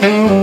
Mm-hmm.